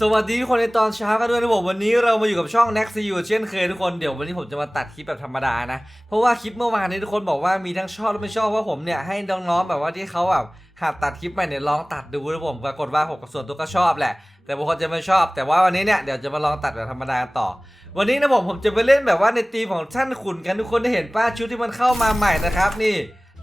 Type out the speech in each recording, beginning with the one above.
สวัสดีทุกคนในตอนเช้ากันด้วยนะผมวันนี้เรามาอยู่กับช่อง Next You เช่นเคยทุกคนเดี๋ยววันนี้ผมจะมาตัดคลิปแบบธรรมดานะ เพราะว่าคลิปเมื่อวานนี้ทุกคนบอกว่ามีทั้งชอบและไม่ชอบว่าผมเนี่ยให้น้องๆแบบว่าที่เขาแบบหัดตัดคลิปใหม่เนี่ยลองตัดดูนะผมปรากฏว่าผมกับส่วนตัวก็ชอบแหละ แต่บางคนจะไม่ชอบ แต่ว่าวันนี้เนี่ยเดี๋ยวจะมาลองตัดแบบธรรมดาต่อ วันนี้นะผมผมจะไปเล่นแบบว่าในทีมของท่านขุนกันทุกคนได้เห็นป้าชุดที่มันเข้ามาใหม่นะครับนี่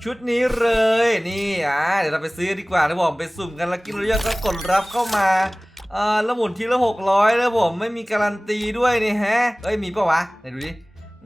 ชุดนี้เลยนี่อ่าเดี๋ยวเราไปซื้อดีกว่านะผมไปสุ่มกันแล้วกินรอยก็กดรับเข้ามา อ่าแล้วหมุนทีละหกร้อยแล้วผมไม่มีการันตีด้วยนี่แฮะเอ้ยมีปะวะไหนดูดิ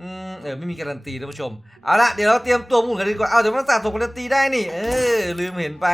อืมเออไม่มีการันตีท่านผู้ชมเอาละเดี๋ยวเราเตรียมตัวหมุนกันดีกว่าเอาเดี๋ยวมันสะสมการันตีได้นี่เออลืมเห็นไป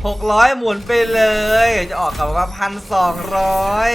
600 หมุนไปเลย จะออกกลับมาพันสองร้อย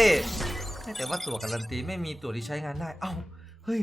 แต่ว่าตัวการันตีไม่มีตัวที่ใช้งานได้ เอ้าเฮ้ย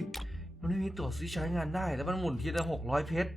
มันไม่มีตัวที่ใช้งานได้ แล้วมันหมุนทีละหกร้อยเพชร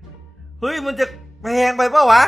เฮ้ยมันจะแพงไปเปล่าวะ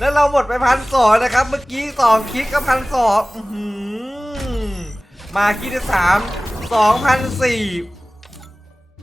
แล้วเราหมดไปพันสองนะครับ เมื่อกี้สองคลิกก็พันสอง มาคลิกที่สามสองพันสี่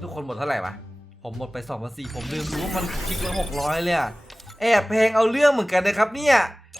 ทุกคนหมดเท่าไหร่วะ ผมหมดไปสองพันสี่ผมลืมดูว่ามันคลิกละหกร้อยเลยอะแอบแพงเอาเรื่องเหมือนกันนะครับเนี่ย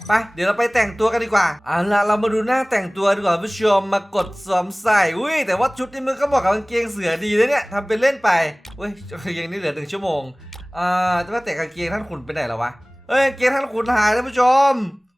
ไปเดี๋ยวเราไปแต่งตัวกันดีกว่าเอาละเรามาดูหน้าแต่งตัวดีกว่าผู้ชมมากดสวมใส่อุ้ยแต่ว่าชุดนี้มันก็เหมาะกับกางเกงเสือดีนะเนี่ยทำเป็นเล่นไปเว้ยยังนี่เหลือหนึ่งชั่วโมงอ่าแต่ว่าแต่กางเกงท่านขุนไปไหนแล้ววะเอ้ยกางเกงท่านขุนหายท่านผู้ชม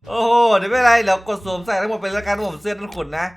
โอ้โหเดี๋ยวไม่เป็นไรเดี๋ยวกดสวมใส่ทั้งหมดไปแล้วกันผมเสื้อท่านขุนนะ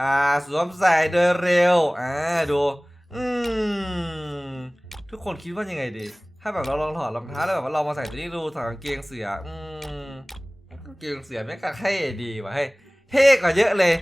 อ่าสวมใส่โดยเร็วอ่าดูอืมทุกคนคิดว่ายังไงดี ถ้าแบบเราลองถอดรองเท้าแล้วแบบว่าเรามาใส่ตัวนี้ดูถอดกางเกงเสืออืมกางเกงเสือไม่งก็เท่ดีว่ะเฮ้ยเท่กว่าเยอะเลย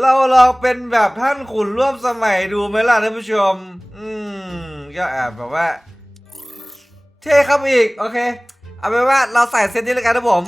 เราลองเป็นแบบท่านขุนร่วมสมัยดูไหมล่ะท่านผู้ชม อืมก็แอบแบบว่า เท่ครับอีกโอเค เอาเป็นว่าเราใส่เซตนี้แล้วกันนะผม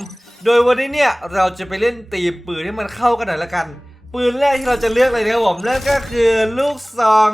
โดยวันนี้เนี่ยเราจะไปเล่นตีปืนให้มันเข้ากันหน่อยละกัน ปืนแรกที่เราจะเลือกเลยนะครับผมนั่นก็คือลูกซอง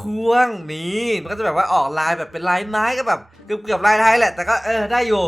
ควงนี่มันก็จะแบบว่าออกลายแบบเป็นลายไม้ก็แบบเกือบเกือบลายไทยแหละแต่ก็เออได้อยู่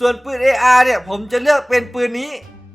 ส่วนปืน AR เนี่ยผมจะเลือกเป็นปืนนี้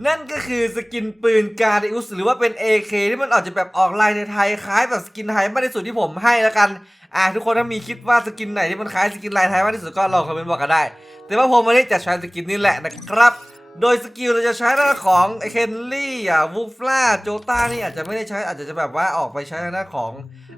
นั่นก็คือสกินปืนการดิอุสหรือว่าเป็น AK ที่มันออกจะแบบออกลายในไทยคล้ายแบบสกินไทยมากที่สุดที่ผมให้แล้วกันอะทุกคนถ้ามีคิดว่าสกินไหนที่มันคล้ายสกินลายไทยมากที่สุดก็ลองคอมเมนต์บอกกันได้ แต่ว่าผมวันนี้จะใช้สกินนี้แหละนะครับ โดยสกิลเราจะใช้ด้านของเคนลี่อะวูฟล่าโจต้านี่อาจจะไม่ได้ใช้อาจจะจะแบบว่าออกไปใช้ด้านของ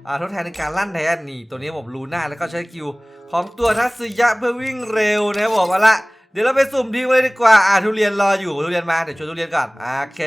อ่าทดแทนในการลั่นแทนนี่ตัวนี้ผมรู้หน้าแล้วก็ใช้สกิลของตัวทัศยะเพื่อวิ่งเร็วนะครับผมเอาละเดี๋ยวเราไปสุ่มทีมเลยดีกว่าอ่าทุเรียนรออยู่ทุเรียนมาเดี๋ยวชวนทุเรียนก่อนโอเค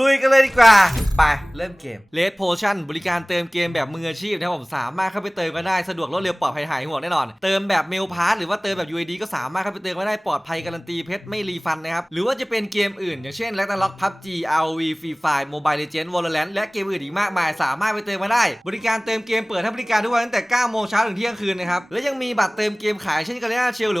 ลุยกันเลยดีกว่า ไป เริ่มเกม Red Potion บริการเติมเกมแบบมืออาชีพนะครับผมสามารถเข้าไปเติมก็ได้สะดวกรวดเร็วปลอดภัยหายห่วงแน่นอน เติมแบบเมลพาร์หรือว่าเติมแบบ UID ก็สามารถเข้าไปเติมก็ได้ปลอดภัยการันตีเพชรไม่รีฟันนะครับ หรือว่าจะเป็นเกมอื่น อย่างเช่น l a c t a r o c PUBG ROV Free Fire Mobile Legends Valorant และเกมอื่นอีกมากมาย สามารถไปเติมมาได้ บริการเติมเกมเปิดให้บริการทุกวันตั้งแต่9โมงเช้าถึงเที่ยงคืนนะครับและยังมีบัตรเติมเกมขายเช่นกันนะเชลหรื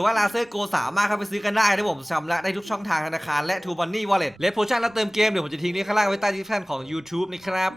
อว่าลาเซอร์โกสามารถเข้าไปซื้อกันได้นะผมชำระได้ทุกช่องทางธนาคารและ True Money Wallet Red Potion และเติมเกมเดี๋ยวผมจะทิ้งลิงก์ข้างล่างไว้ใต้ที่แฟนของ YouTube นะครับ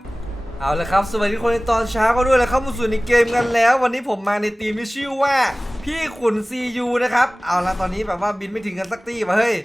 เอาละครับ สวัสดีทุกคนในตอนเช้าก็ด้วยแล้วเข้ามาสู่ในเกมกันแล้ว วันนี้ผมมาในทีมที่ชื่อว่า พี่ขุน CU นะครับ เอาละตอนนี้แบบว่าบินไม่ถึงกันสักตีมาเฮ้ย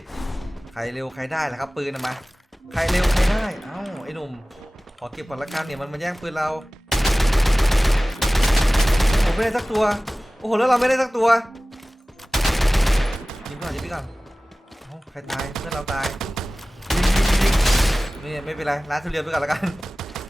ใครเร็วใครได้ล่ะครับ ปืนนะมา ใครเร็วใครได้ เอ้าไอ้หนุ่ม ขอเก็บก่อนละกันเนี่ยมันมาแย่งปืนเรา ผมไม่ได้สักตัว โอ้โหแล้วเราไม่ได้สักตัวยิงก่อนยิงไปก่อนเอ้ใครตายเพื่อนเราตาย นี่ไม่เป็นไรร้านทุเรียนไปก่อนละกัน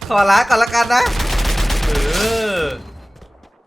ขอล้างก่อนละกันนะเออ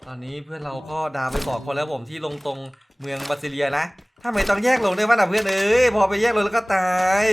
ตอนนี้เพื่อนเราก็ดาวไปบอกคนแล้วผมที่ลงตรงเมืองบาซิเลียนะถ้าไม่ต้องแยกลงได้ไหมนะเพื่อนเอ้ยพอไปแยกลงแล้วก็ตาย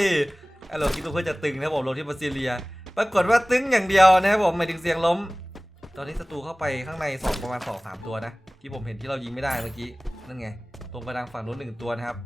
ไอ้เราคิดว่าเพื่อนจะตึงนะผมลงที่บาซิเลีย ปรากฏว่าตึงอย่างเดียวนะครับผมหมายถึงเสียงล้ม ตอนนี้ศัตรูเข้าไปข้างในสองประมาณสองสามตัวนะที่ผมเห็นที่เรายิงไม่ได้เมื่อกี้นั่นไง ตรงกระดังฝั่งนู้นหนึ่งตัวนะครับ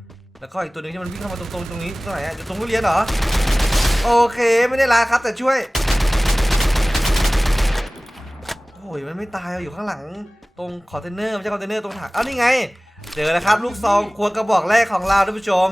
แล้วก็อีกตัวหนึ่งที่มันวิ่งเข้ามาตรงๆตรงนี้ตรงไหนอะอยู่ตรงทุเรียนเหรอ โอเคไม่ได้ลาครับแต่ช่วย โอ้ยมันไม่ตายอยู่ข้างหลัง ตรงคอนเทนเนอร์ไม่ใช่คอนเทนเนอร์ตรงถังเอานี่ไง เจอแล้วครับ ลูกซองควงกระบอกแรกของเราท่านผู้ชม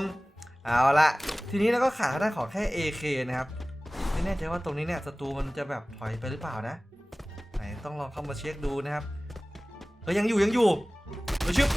เอาละทีนี้เราก็ขาดได้ของแค่ AK นะครับไม่แน่ใจว่าตรงนี้เนี่ยศัตรูมันจะแบบถอยไปหรือเปล่านะไหนต้องลองเข้ามาเช็คดูนะครับเฮ้ยยังอยู่ยังอยู่เฮ้ยชึบ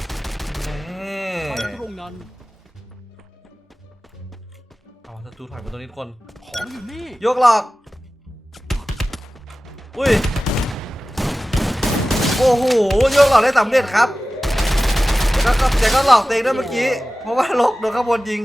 ตรงนั้น เอาศัตรูถอยมาตรงนี้ทุกคน ของอยู่นี่ยกหลอก อุ้ย โอ้โห ยกหลอกได้สำเร็จครับแต่ก็แต่ก็หลอกตัวเองด้วยเมื่อกี้ เพราะว่าลกโดนข้างบนยิง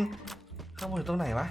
ข้างบนอยู่ตรงไหนวะ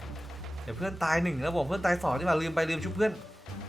เดี๋ยวเพื่อนตายหนึ่งแล้วบอกเพื่อนตายสองที่มาลืมไปลืมชุบเพื่อน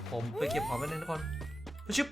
โหผมไปเก็บของไปบนึงทุกคนไปชึบ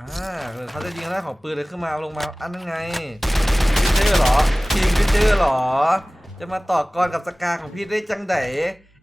อ่าเออเขาจะยิงหน้าของปืนเลยขึ้นมาเอาลงมา อันนั้นไงพิเจอร์เหรอทีมพิเจอร์เหรอ จะมาต่อกรกับสกาของพี่ได้จังได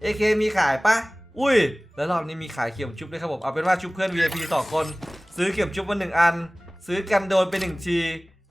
เอเคมีขายปะอุ้ย แล้วรอบนี้มีขายเข็มชุบด้วยครับผม เอาเป็นว่าชุบเพื่อน VIP ต่อคน ซื้อเข็มชุบมาหนึ่งอัน ซื้อกันโดนเป็นหนึ่งที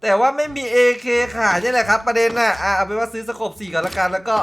แต่ว่าไม่มี AK ขายนี่แหละครับ ประเด็นน่ะอะเอาเป็นว่าซื้อสกบสี่ก่อนละกัน แล้วก็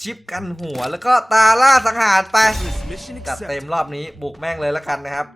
ชิปกันหัว แล้วก็ตาล่าสังหารไป Mission จัด accepted. เต็มรอบนี้บุกแม่งเลยละกันนะครับ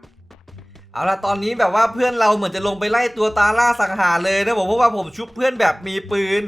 เอาละตอนนี้แบบว่าเพื่อนเราเหมือนจะลงไปไล่ตัวตาล่าสังหารเลยนะผมเพราะว่าผมชุบเพื่อนแบบมีปืน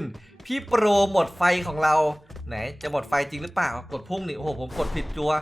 พี่โปรหมดไฟของเราไหนจะหมดไฟจริงหรือเปล่ากดพุ่งนี่โอ้โหผมกดผิดจัว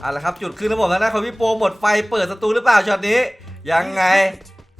เอาละครับจุดขึ้นแล้วผมแล้วนะของพี่โปรหมดไฟเปิดศัตรูหรือเปล่าช็อตนี้ยังไง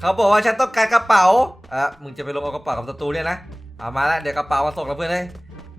เขาบอกว่าฉันต้องการกระเป๋าอะมึงจะไปลงเอากระเป๋ากับศัตรูเนี่ยนะเอามาและเดี๋ยวกระเป๋ามาส่งแล้วเพื่อนเลย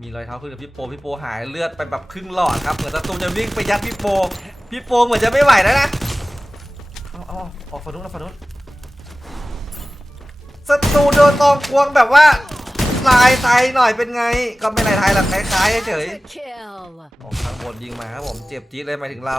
มีรอยเท้าขึ้นกับพี่โปพี่โปหายเลือดไปแบบครึ่งหลอดครับเหมือนศัตรูจะวิ่งไปยัดพี่โปพี่โปเหมือนจะไม่ไหวแล้วนะเอาเอาออกฝั่งนู้นเอาฝั่งนู้นศัตรูโดนตองควงแบบว่า ลายไทยหน่อยเป็นไง ก็ไม่ลายไทยหรอกคล้ายๆเฉย Kill. ออกทางบนยิงมาครับผมเจ็บจี๊ดเลยหมายถึงเรา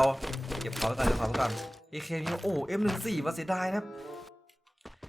เก็บของก่อนเก็บของก่อนอีเคมีโอ้เอ็มหนึ่งสี่มาเสียดายนะครับ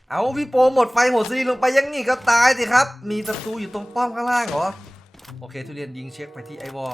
เอาพี่โปหมดไฟหมดซีลงไปยังงี้ก็ตายสิครับ มีศัตรูอยู่ตรงป้อมข้างล่างเหรอ โอเคทุเรียนยิงเช็คไปที่ไอวอล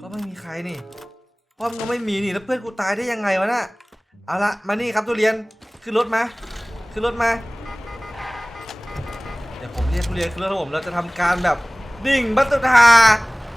ก็ไม่มีใครนี่ป้อมก็ไม่มีนี่แล้วเพื่อนกูตายได้ยังไงวะน่ะเอาละมานี่ครับทุเรียนขึ้นรถมาขึ้นรถมาเดี๋ยวผม เรียกทุเรียนขึ้นรถครับผมเราจะทำการแบบดิ่งบัตตุธา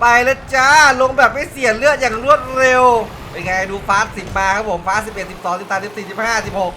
ไปแล้วจ้าลงแบบไม่เสียเลือดอย่างรวดเร็ว เป็นไงดูฟาสสิบมาครับผมฟาสสิบเอ็ดสิบสองสิบสามสิบสี่สิบห้าสิบหก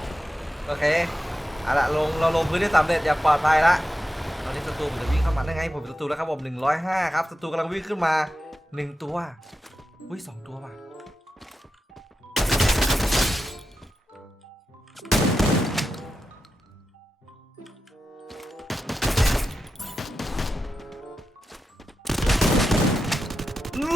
โอเคเอาละลงเราลงพื้นได้สำเร็จอย่างปลอดภัยละตอนนี้ศัตรูผมจะวิ่งเข้ามาได้ไงผมเป็นศัตรูแล้วครับผม105ครับศัตรูกำลังวิ่งขึ้นมาหนึ่งตัวอุ้ยสองตัวว่ะ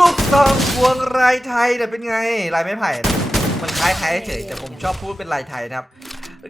ลูกซองพวงลายไทยเนี่ยเป็นไงลายไม้ไผ่นะมันคล้ายไทยเฉยแต่ผมชอบพูดเป็นลายไทยนะครับ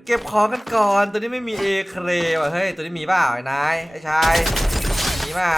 เก็บของกันก่อนตัวนี้ไม่มีเอเครว่ะเฮ้ยตัวนี้มีเปล่าไอ้นายไอ้ชายมีเปล่า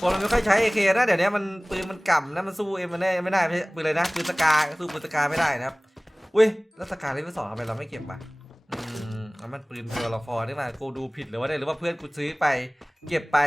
คนมันไม่ค่อยใช้เอเคนะเดี๋ยวนี้มันปืนมันก่ำนะมันสู้เอ็มมันได้ไม่ได้ไม่ใช่ปืนเลยนะปืนสกาสู้ปืนสกาไม่ได้นะครับอุ้ยแล้วสกาเลเวลสองทำไมเราไม่เก็บอะอืมเอามันปืนเพลลฟอร์ได้มากูดูผิดหรือว่าได้หรือว่าเพื่อนกูซื้อไป เก็บไป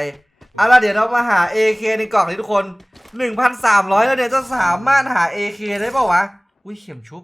เอาล่ะเดี๋ยวเรามาหา AK ในกล่องนี้ทุกคน 1,300แล้วเนี่ยจะสามารถหา AK ได้เปล่าวะ อุ้ยเข็มชุบ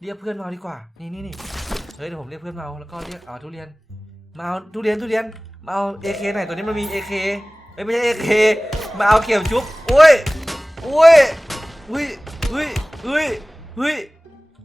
เรียกเพื่อนมาดีกว่า นี่นี่นี่เฮ้ยเดี๋ยวผมเรียกเพื่อนมาเอาแล้วก็เรียกเอาทุเรียน มาเอาทุเรียนทุเรียน มาเอา AK หน่อยตัวนี้มันมี AK เอ้ยไม่ใช่ AK มาเอาเข็มชุบ อุ้ย อุ้ย อุ้ย อุ้ย อุ้ย อุ้ย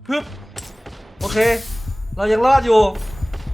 ฮึบ โอเค เรายังรอดอยู่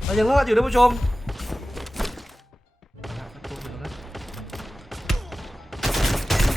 เรายังรอดอยู่ท่านผู้ชม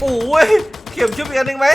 โอ้ยเข็มชุบอีกอันหนึ่งไหม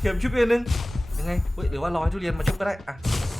เข็มชุบอีกอันหนึ่งยังไงเฮ้ยหรือว่ารอให้ทุเรียนมาชุบก็ได้อะ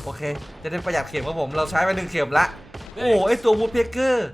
โอเค จะได้ประหยัดเข็มครับผมเราใช้ไปหนึ่งเข็มละโอ้ไอตัววูดเพเกอร์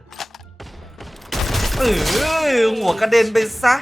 เออหัวกระเด็นไปซะ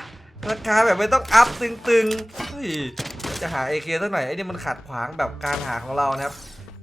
ราคาแบบไม่ต้องอัพตึงๆจะหา AK สักหน่อยไอ้นี่มันขัดขวางแบบการหาของเรานะครับ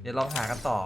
เดี๋ยวลองหากันต่อ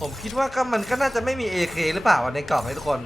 ผมคิดว่าก็มันก็น่าจะไม่มี AK หรือเปล่าในกล่องนี้ทุกคน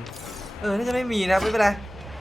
เออน่าจะไม่มีนะไม่เป็นไร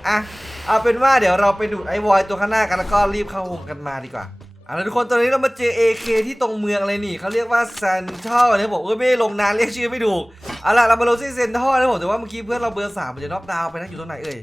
อะ เอาเป็นว่าเดี๋ยวเราไปดูดไอ้วอยตัวข้างหน้ากันแล้วก็รีบเข้าวงกันมาดีกว่าเอาละทุกคนตอนนี้เรามาเจอ AK ที่ตรงเมืองอะไรนี่เขาเรียกว่าเซนทรัลนะผมเออไม่ได้ลงนานเรียกชื่อไม่ถูกเอาล่ะเรามาลงที่เซนทรัลนะผมแต่ว่าเมื่อกี้เพื่อนเราเบอร์สามมันจะน็อกดาวน์ไปนะอยู่ตรงไหนเอ่ย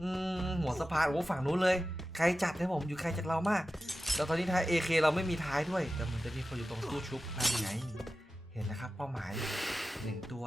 อืมหัวสะพานโอ้ฝั่งนู้นเลยใครจัดนะผมอยู่ใครจากเรามากแล้วตอนนี้ท้าย AK เราไม่มีท้ายด้วยแต่มันจะมีคนอยู่ตรงตู้ชุบนั่นไงเห็นนะครับเป้าหมายหนึ่งตัว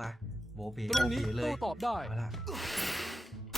โบเบตรโบงนี้เบเลโต้ยตอบได้เอาละ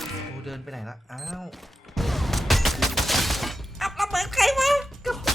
โอ้เดินไปไหนละอ้าวอับระเบิดใครวะกับไป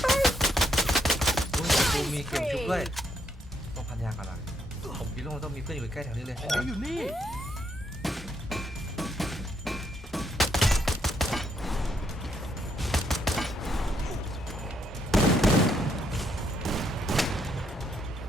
โอ้ยดูมีเข็มชุบด้วยต้องพันยาก่อนละผมคิดว่ามันต้องมีเพื่อนอยู่ใกล้ๆแถวนี้เลยของอยู่นี่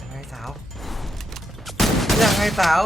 ยังไงสาวยังไงสาว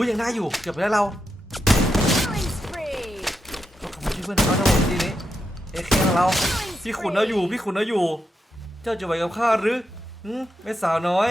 อ้ยยังได้อยู่ เกือบไปแล้วเราขับมาช่วยเพื่อนเขาทั้งหมดทีนี้เอเคของเรา พี่ขุนเอาอยู่พี่ขุนเอาอยู่ เจ้าจะไหวกับข้าหรือหืมไม่สาวน้อย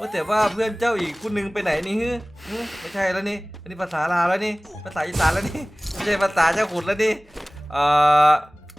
ว่าแต่ว่าเพื่อนเจ้าอีกคนนึงไปไหนนี่ฮึหืมไม่ใช่แล้วนี่อันนี้ภาษาลาวแล้วนี่ ภาษาอีสานแล้วนี่ ไม่ใช่ภาษาเจ้าขุนแล้วนี่ เอ่อ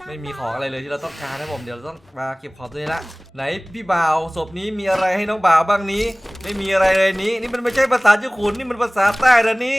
ไม่มีของอะไรเลยที่เราต้องการนะผมเดี๋ยวเราต้องมาเก็บของตัวนี้ละไหนพี่บ่าวศพนี้มีอะไรให้น้องบ่าวบ้างนี้ ไม่มีอะไรเลยนี้ นี่มันไม่ใช่ภาษาเจ้าขุนนี่มันภาษาใต้แล้วนี้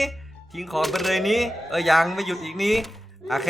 ทิ้งของไปเลยนี้เออยังไม่หยุดอีกนี้โอเค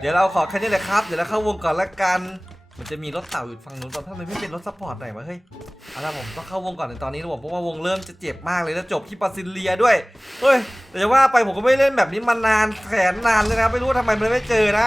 เดี๋ยวเราขอแค่นี้แหละครับเดี๋ยวเราเข้าวงก่อนละกันมันจะมีรถเต่าอยู่ฝั่งนู้นตอนทำไมไม่เป็นรถซัพพอร์ตไหนวะเฮ้ยเอาละผมต้องเข้าวงก่อนในตอนนี้นะผมเพราะว่าวงเริ่มจะเจ็บมากเลยแล้วจบที่ปาซิเลียด้วยเฮ้ยแต่จะว่าไปผมก็ไม่เล่นแบบนี้มานานแสนนานเลยนะไม่รู้ว่าทำไมมันไม่เจอนะ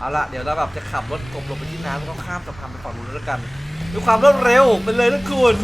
เอาละเดี๋ยวเราแบบจะขับรถกลมลงไปที่น้ำแล้วก็ข้ามสะพานไปฝั่งนู้นแล้วกันด้วยความรวดเร็วไปเลยนะคุณ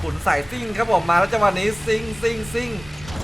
ขุนสายซิ่งครับผมมาแล้วจังหวะนี้ซิ่งซิ่งซิ่ง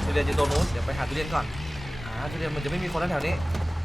ทุเรียนอยู่ตรงนู้นเดี๋ยวไปหาทุเรียนก่อนอ่าทุเรียนมันจะไม่มีคนแถวๆนี้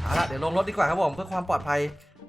เอาละเดี๋ยวลงรถดีกว่าครับผมเพื่อความปลอดภัย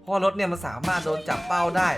เพราะว่ารถเนี่ยมันสามารถโดนจับเป้าได้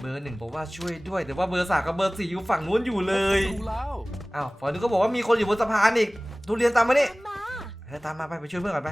เบอร์หนึ่งบอกว่าช่วยด้วยแต่ว่าเบอร์สามกับเบอร์สี่อยู่ฝั่งนู้นอยู่เลยรู้แล้วอ้าวฝั่งนู้นก็บอกว่ามีคนอยู่บนสะพานอีกทุเรียนตามมานี่มาเฮ้ยตามมาไปไปช่วยเพื่อนก่อนไป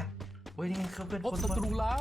เฮ้ยนี่ไงเพื่อนพบคนศัตรูแล้ว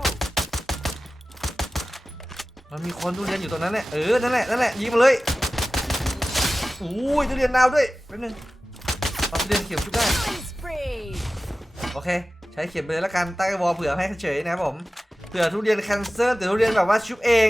มันมีคนทุเรียนอยู่ตรงนั้นแหละเออนั่นแหละนั่นแหละยิงมาเลยอุ้ยทุเรียนดาวด้วยแป๊บนึงเอาทุเรียนเขียวชุบได้โอเค ใช้เขียนไปเลยละกันใต้วอลเผื่อให้เฉยนะครับผมเผื่อทุเรียนแคนเซิลแต่ทุเรียนแบบว่าชุบเอง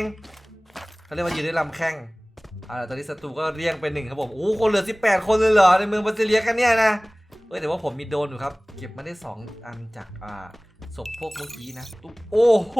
เขาเรียกว่ายืนด้ลำแข้งอ่าตอนนี้ศัตรูก็เรียงเป็นหนึ่งครับผมโอ้คนเหลือ 18 คนเลยเหรอในเมืองบาซิเลียกันเนี่ยนะเอ้ยแต่ว่าผมมีโดนอยู่ครับ เก็บมาได้ 2 อันจากอ่าศพพวกเมื่อกี้นะตุ๊โอ้โห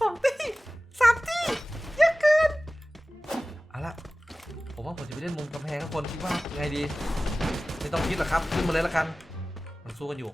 สองตี สามตีเยอะเกินเอาละผมว่าผมจะไปเล่นมุมกำแพงทุกคนคิดว่าไงดี ไม่ต้องคิดหรอกครับ ขึ้นมาเลยละกัน มันสู้กันอยู่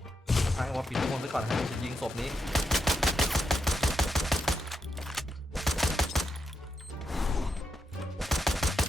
ทางว่าปิดทุกคนไว้ก่อนนะครับจะยิงศพนี้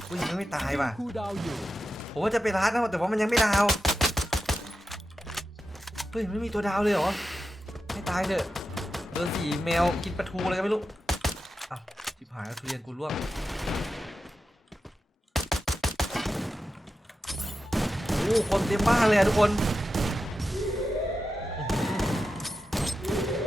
อุ้ยยังไม่ตายว่ะคู่ดาวอยู่ ผมว่าจะไปร้านะแต่ว่ามันยังไม่ดาวเฮ้ยไม่มีตัวดาวเลยเหรอไม่ตายเถอะเบอร์สี่แมวกินปลาทูอะไรก็ไม่รู้ ชิบหายแล้วทุเรียนกูร่วงโอ้คนเต็มบ้านเลยอะทุกคน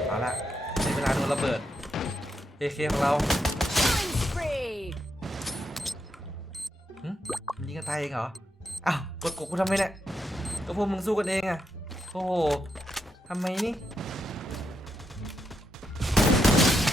เอาละในเวลาโดนระเบิด AK ของเราหึมันยิงกันตายเองเหรอ อ้าวกดกดกูทำไมเนี่ย ก็พวกมึงสู้กันเองอะโอ้โหทำไมนี่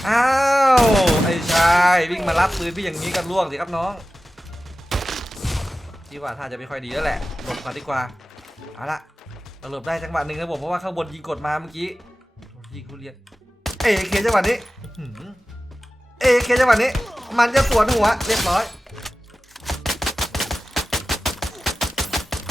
อ้าว ไอ้ชายวิ่งมารับปืนพี่อย่างนี้กันล่วงสิครับน้องที่ว่าถ้าจะไม่ค่อยดีแล้วแหละหลบก่อนดีกว่าเอาละเราหลบได้จังหวะหนึ่งนะผมเพราะว่าข้างบนยิงกดมาเมื่อกี้ยิงทุเรียนเอเคจังหวะนี้เอเคจังหวะนี้ มันจะสวนหัวเรียบร้อย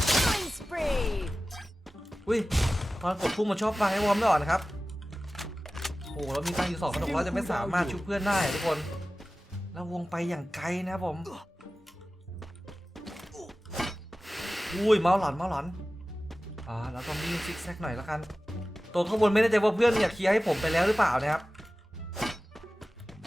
Killing spree. อุ้ยตอนกดพุ่งมันชอบฟังไอ้วอร์มไม่อ่อนนะครับโอ้โห แล้วมีตังอยู่สองพันหกร้อยจะไม่สามารถชุบเพื่อนได้ทุกคนแล้ววงไปอย่างไกลนะครับผม อุ้ยเมาหลอนเมาหลอนอ่าแล้วต้องวิ่งซิกแซกหน่อยแล้วกัน ตัวข้างบนไม่แน่ใจว่าเพื่อนเนี่ยเคลียร์ให้ผมไปแล้วหรือเปล่านะครับ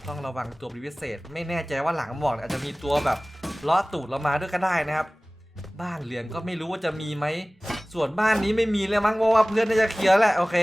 ต้องระวังตัวพิเศษ ไม่แน่ใจว่าหลังหมอกอาจจะมีตัวแบบล้อตูดเรามาด้วยก็ได้นะครับ บ้านเหลืองก็ไม่รู้ว่าจะมีไหม ส่วนบ้านนี้ไม่มีเลยมั้งเพราะว่าเพื่อนน่าจะเคลียร์แหละโอเค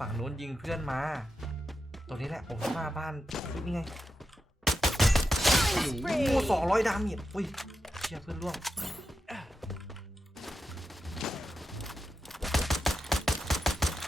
ฝั่งนู้นยิงเพื่อนมา ตัวนี้แหละโอ้หน้าบ้านนี่ไง Killing โอ้สองร้อยดาเมจอุ้ยเชี่ยเพื่อนร่วง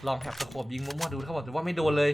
ลองแถบตะขบยิงมั่วๆดูเขาบอกแต่ว่าไม่โดนเลย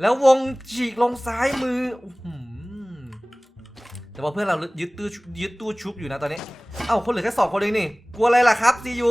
แล้ววงฉีกลงซ้ายมือแต่ว่าเพื่อนเรายึดตู้ยึดตู้ชุบอยู่นะตอนนี้ เอ้าคนเหลือแค่สองคนเองนี่ กลัวอะไรล่ะครับซียู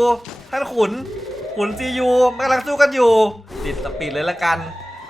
ท่านขุนขุนซียูกำลังสู้กันอยู่ ติดสปีดเลยละกัน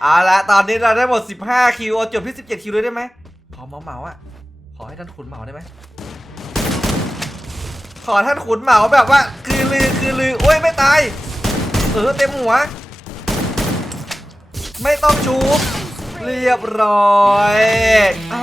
เอาละตอนนี้เราได้หมด 15 คิวจบที่ 17 คิวเลยได้ไหมขอเหมาเหมาอะ ขอให้ท่านขุนเหมาได้ไหมขอท่านขุนเหมาแบบว่า คือลือคือลือโอ้ยไม่ตาย เออเต็มหัว ไม่ต้องชูบเรียบร้อยแหม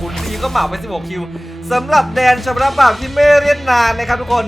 คุณทีก็เหมาไป 16 คิวสำหรับแดนชำระบาปที่ไม่เรียนนานนะครับทุกคน